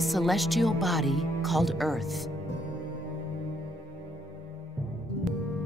celestial body called Earth.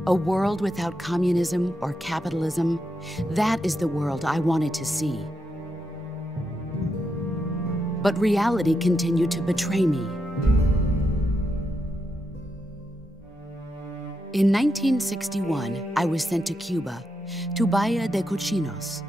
A world without communism or capitalism, that is the world I wanted to see. But reality continued to betray me. In 1961, I was sent to Cuba, to Bahia de Cochinos.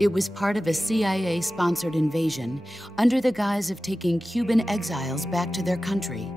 It was part of a CIA-sponsored invasion under the guise of taking Cuban exiles back to their country.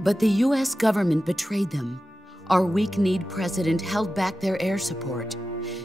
But the US government betrayed them. Our weak-kneed president held back their air support.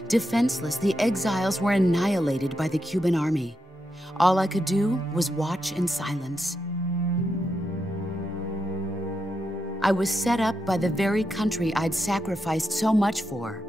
Defenseless, the exiles were annihilated by the Cuban army. All I could do was watch in silence. I was set up by the very country I'd sacrificed so much for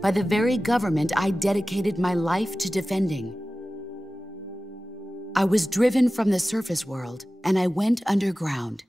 by the very government I dedicated my life to defending. I was driven from the surface world and I went underground.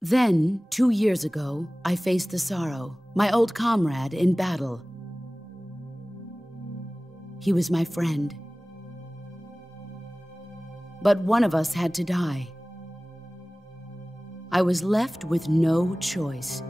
Then, two years ago, I faced the sorrow, my old comrade in battle. He was my friend. But one of us had to die. I was left with no choice.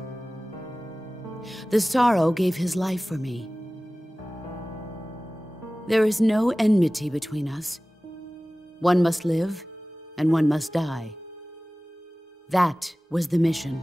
The sorrow gave his life for me. There is no enmity between us. One must live, and one must die. That was the mission.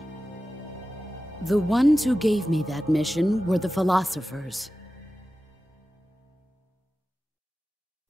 The ones who gave me that mission were the philosophers.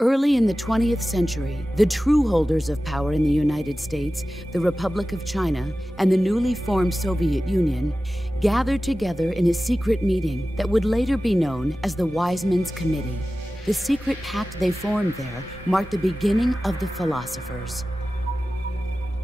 Early in the 20th century, the true holders of power in the United States, the Republic of China, and the newly formed Soviet Union gathered together in a secret meeting that would later be known as the Wisemen's Committee. The secret pact they formed there marked the beginning of the philosophers.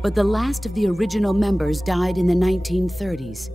But the last of the original members died in the 1930s,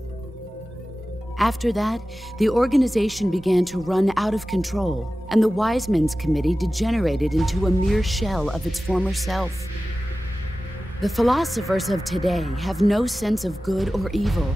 after that, the organization began to run out of control, and the Wisemen's Committee degenerated into a mere shell of its former self. The philosophers of today have no sense of good or evil.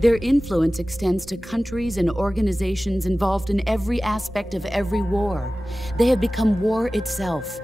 Their influence extends to countries and organizations involved in every aspect of every war. They have become war itself.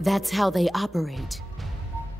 That's how they operate.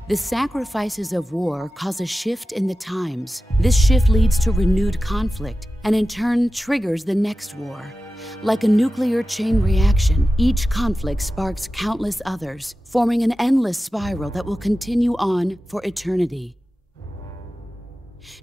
The sacrifices of war cause a shift in the times. This shift leads to renewed conflict and in turn triggers the next war. Like a nuclear chain reaction, each conflict sparks countless others, forming an endless spiral that will continue on for eternity.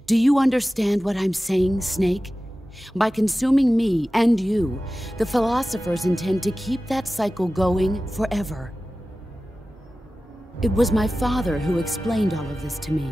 Do you understand what I'm saying, Snake? By consuming me and you, the philosophers intend to keep that cycle going forever. It was my father who explained all of this to me.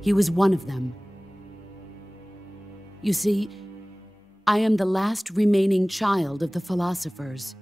He was one of them. You see, I am the last remaining child of the philosophers.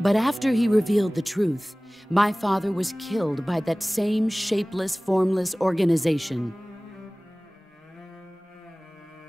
But after he revealed the truth, my father was killed by that same shapeless, formless organization.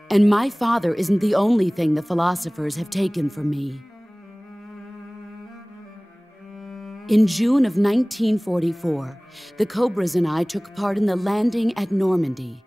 And my father isn't the only thing the philosophers have taken from me. In June of 1944, the Cobras and I took part in the landing at Normandy.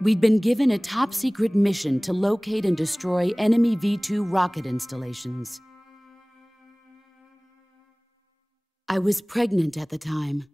We'd been given a top secret mission to locate and destroy enemy V 2 rocket installations. I was pregnant at the time.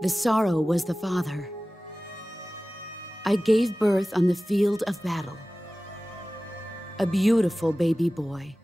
The sorrow was the father. I gave birth on the field of battle. A beautiful baby boy.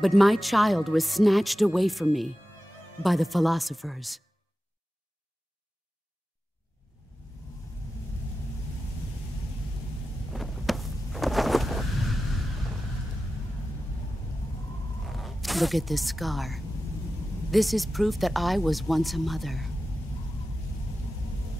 But my child was snatched away from me by the philosophers. Look at this scar. This is proof that I was once a mother.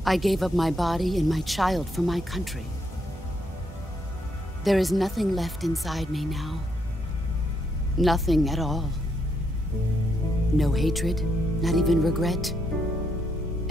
I gave up my body and my child for my country. There is nothing left inside me now. Nothing at all. No hatred, not even regret.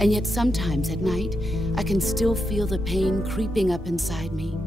And yet sometimes at night, I can still feel the pain creeping up inside me,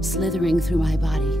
slithering through my body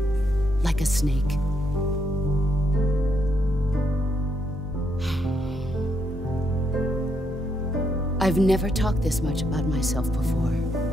like a snake. I've never talked this much about myself before.